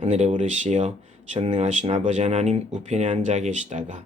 하늘에 오르시어 전능하신 아버지 하나님 우편에 앉아 계시다가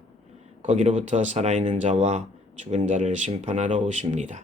거기로부터 살아있는 자와 죽은 자를 심판하러 오십니다.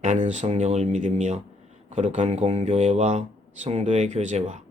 나는 성령을 믿으며 거룩한 공교회와 성도의 교제와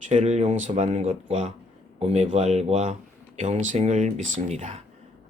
죄를 용서받는 것과 몸의 부활과 영생을 믿습니다.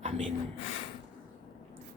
아멘.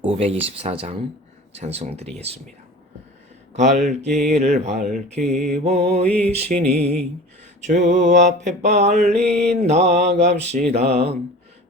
524장 찬송 드리겠습니다. 갈 길을 밝히 보이시니 주 앞에 빨리 나갑시다.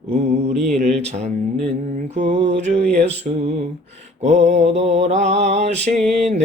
우리를 찾는 구주 예수 곧 오라시네.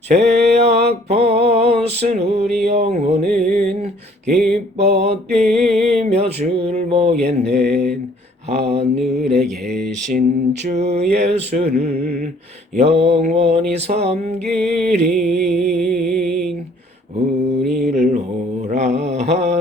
죄악 벗은 우리 영혼은 기뻐 뛰며 주를 보겠네. 하늘에 계신 주 예수를 영원히 섬기리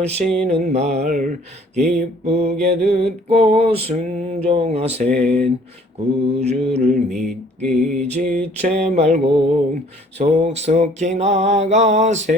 하시는 말 기쁘게 듣고 순종하세 구주를 믿기 지체 말고 속속히 나가세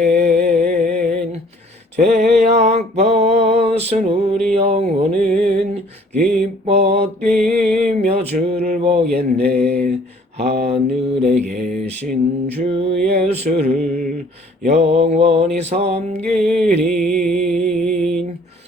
죄악 벗은 우리 영혼은 기뻐 뛰며 주를 보겠네 하늘에 계신 주 예수를 영원히 섬기리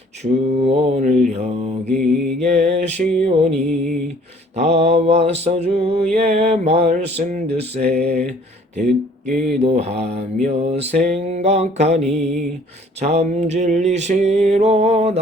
주 오늘 여기 계시오니 다 와서 주의 말씀 듣세 듣 기도 하며 생각하니 참 진리시로다.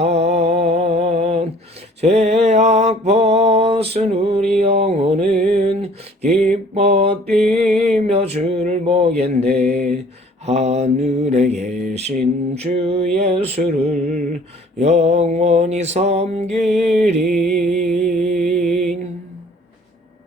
죄악 벗은 우리 영혼은 기뻐 뛰며 주를 보겠네. 하늘에 계신 주 예수를 영원히 섬기리.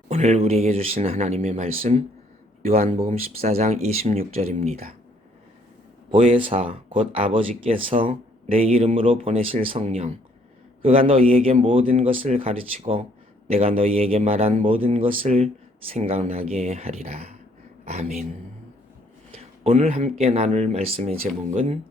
오늘 우리에게 주신 하나님의 말씀 요한복음 14장 26절입니다. 보혜사 곧 아버지께서 내 이름으로 보내실 성령 그가 너희에게 모든 것을 가르치고 내가 너희에게 말한 모든 것을 생각나게 하리라. 아멘. 오늘 함께 나눌 말씀의 제목은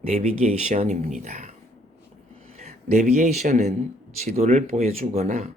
내비게이션입니다. 내비게이션은 지도를 보여주거나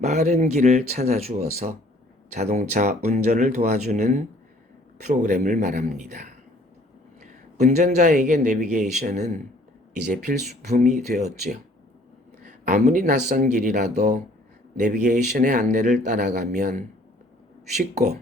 빠른 길을 찾아주어서 자동차 운전을 도와주는 프로그램을 말합니다. 운전자에게 내비게이션은 이제 필수품이 되었지요. 아무리 낯선 길이라도 내비게이션의 안내를 따라가면 쉽고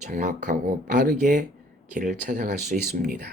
정확하고 빠르게 길을 찾아갈 수 있습니다.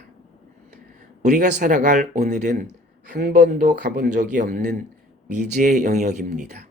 우리가 살아갈 오늘은 한 번도 가본 적이 없는 미지의 영역입니다.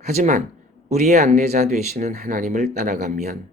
하지만 우리의 안내자 되시는 하나님을 따라가면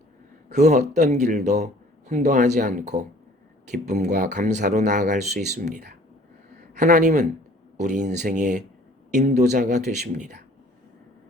그 어떤 길도 혼동하지 않고 기쁨과 감사로 나아갈 수 있습니다. 하나님은 우리 인생의 인도자가 되십니다.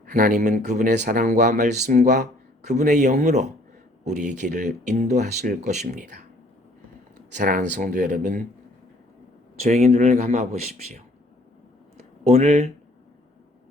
하나님은 그분의 사랑과 말씀과 그분의 영으로 우리의 길을 인도하실 것입니다. 사랑하는 성도 여러분, 조용히 눈을 감아 보십시오. 오늘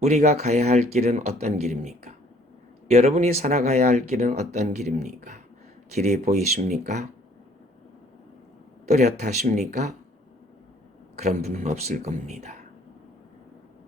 우리가 가야 할 길은 어떤 길입니까? 여러분이 살아가야 할 길은 어떤 길입니까? 길이 보이십니까? 또렷하십니까? 그런 분은 없을 겁니다.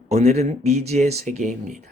오늘은 미지의 세계입니다.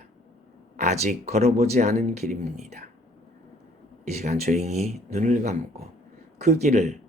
아직 걸어보지 않은 길입니다. 이 시간 조용히 눈을 감고 그 길을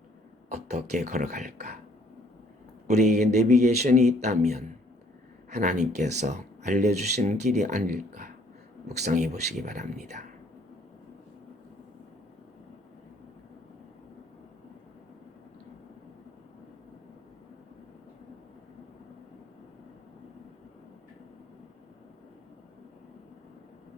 어떻게 걸어갈까? 우리에게 내비게이션이 있다면 하나님께서 알려주신 길이 아닐까 묵상해 보시기 바랍니다.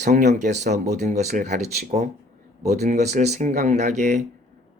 성령께서 모든 것을 가르치고 모든 것을 생각나게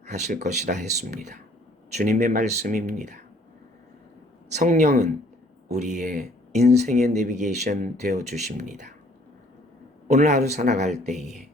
하실 것이라 했습니다. 주님의 말씀입니다. 성령은 우리의 인생의 내비게이션 되어 주십니다. 오늘 하루 살아갈 때에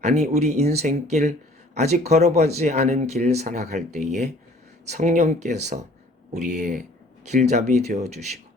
아니 우리 인생길 아직 걸어보지 않은 길 살아갈 때에 성령께서 우리의 길잡이 되어 주시고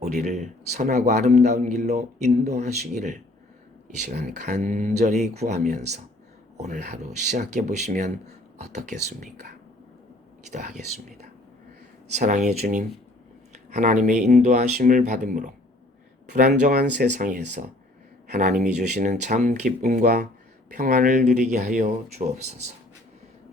우리를 선하고 아름다운 길로 인도하시기를 이 시간 간절히 구하면서 오늘 하루 시작해 보시면 어떻겠습니까? 기도하겠습니다. 사랑의 주님, 하나님의 인도하심을 받음으로 불안정한 세상에서 하나님이 주시는 참 기쁨과 평안을 누리게 하여 주옵소서.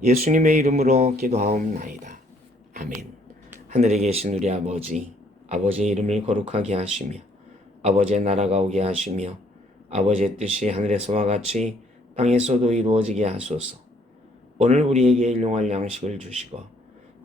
예수님의 이름으로 기도하옵나이다. 아멘. 하늘에 계신 우리 아버지, 아버지의 이름을 거룩하게 하시며 아버지의 나라가 오게 하시며 아버지의 뜻이 하늘에서와 같이 땅에서도 이루어지게 하소서. 오늘 우리에게 일용할 양식을 주시고